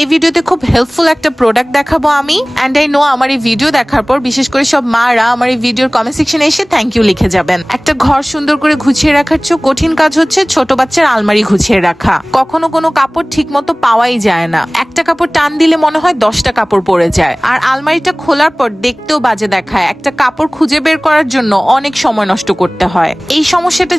এই ভিডিওতে খুব হেল্পফুল একটা প্রোডাক্ট দেখাবো আমি অ্যান্ড আই নো আমার এই ভিডিও দেখার পর, বিশেষ করে সব মারা, আমার এই ভিডিওর কমেন্ট সেকশনে এসে থ্যাংক ইউ লিখে যাবেন। একটা ঘর সুন্দর করে গুছিয়ে রাখার চেয়ে কঠিন কাজ হচ্ছে ছোট বাচ্চার আলমারি গুছিয়ে রাখা। কখনো কোনো কাপড় ঠিক মতো পাওয়াই যায় না। একটা কাপড় টান দিলে মনে হয় দশটা কাপড় পরে যায়। আর আলমারিটা খোলার পর দেখতেও বাজে দেখায়। একটা কাপড় খুঁজে বের করার জন্য অনেক সময় নষ্ট করতে হয়। এই সমস্যাটা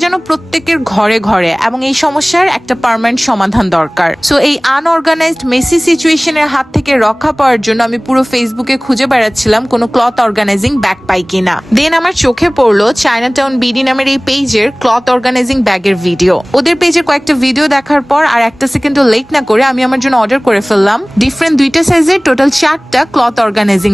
যেন প্রত্যেকের ঘরে ঘরে, এবং এই সমস্যার একটা পার্মানেন্ট সমাধান দরকার। সো এই আনঅর্গানাইজড মেসি সিচুয়েশনের হাত থেকে রক্ষা পাওয়ার জন্য আমি পুরো ফেসবুকে খুঁজে বেড়াচ্ছিলাম কোনো ক্লথ অর্গানাইজিং ব্যাগ পাই কিনা। দেন আমার চোখে পড়ল চায়না টাউন বিডি নামের এই পেজের ক্লথ অর্গানাইজিং ব্যাগের ভিডিও ওদের পেজের কয়েকটা ভিডিও দেখার পর আর একটা সেকেন্ডও লেট না করে আমি আমার জন্য অর্ডার করে ফেললাম। ডিফারেন্ট দুইটা সাইজের টোটাল চারটা ক্লথ অর্গানাইজিং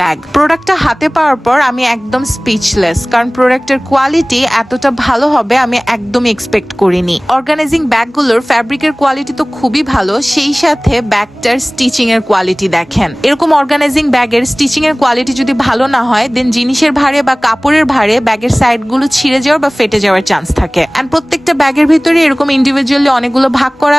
ব্যাগ প্রোডাক্টটা হাতে পাওয়ার পর আমি একদম স্পিচলেস কারণ প্রোডাক্টের কোয়ালিটি এতটা ভালো হবে আমি একদমই এক্সপেক্ট করিনি। অর্গানাইজিং ব্যাগগুলোর ফ্যাব্রিকের কোয়ালিটি তো খুবই ভালো, সেই সাথে ব্যাগটার স্টিচিং এর কোয়ালিটি দেখেন। এরকম অর্গানাইজিং ব্যাগের স্টিচিং এর কোয়ালিটি যদি ভালো না হয় দেন জিনিসের ভারে বা কাপড়ের ভারে ব্যাগের সাইডগুলো ছিঁড়ে যাওয়ার বা ফেটে যাওয়ার চান্স থাকে। এন্ড প্রত্যেকটা ব্যাগের ভিতরে এরকম ইন্ডিভিজুয়ালি অনেকগুলো ভাগ করা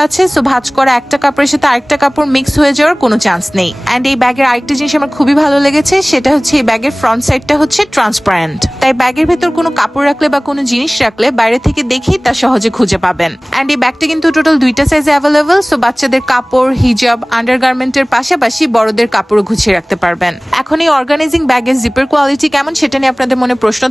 আছে সো ভাঁজ করা একটা কাপড়ের সাথে আরেকটা কাপড় মিক্স হয়ে যাওয়ার কোনো চান্স নেই। এন্ড এই ব্যাগের আরেকটা জিনিস আমার খুবই ভালো লেগেছে, সেটা হচ্ছে এই ব্যাগের ফ্রন্ট সাইডটা হচ্ছে ট্রান্সপারেন্ট তাই ব্যাগের ভেতর কোনো কাপড় রাখলে বা কোনো জিনিস রাখলে বাইরে থেকে দেখেই তা সহজে খুঁজে পাবেন। এন্ড এই ব্যাগটা কিন্তু টোটাল দুইটা সাইজে অ্যাভেলেবল সো বাচ্চাদের কাপড় হিজাব আন্ডারগার্মেন্টের পাশাপাশি বড়দের কাপড়ও গুছিয়ে রাখতে পারবেন। এখন এই অর্গানাইজিং ব্যাগের জিপের কোয়ালিটি কেমন সেটা নিয়ে আপনাদের মনে প্রশ্ন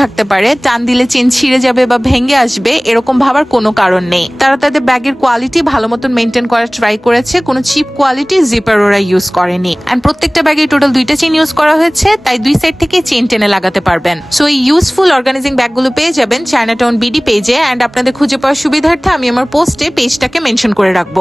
থাকতে পারে। টান দিলে চেন ছিঁড়ে যাবে বা ভেঙে আসবে, এরকম ভাবার কোনো কারণ নেই। তারা তাদের ব্যাগের কোয়ালিটি ভালো মতন মেনটেন করার ট্রাই করেছে, কোনো চিপ কোয়ালিটি জিপার ওরা ইউজ করেনি। এন্ড প্রত্যেকটা ব্যাগে টোটাল দুইটা চেন ইউজ করা হয়েছে, তাই দুই সাইড থেকে চেন টেনে লাগাতে পারবেন। সো এই ইউজফুল অর্গানাইজিং ব্যাগগুলো পেয়ে যাবেন চায়না টাউন বিডি পেজে এন্ড আপনাদের খুঁজে পাওয়ার সুবিধার্থে আমি আমার পোস্টে পেজটাকে মেনশন করে রাখব।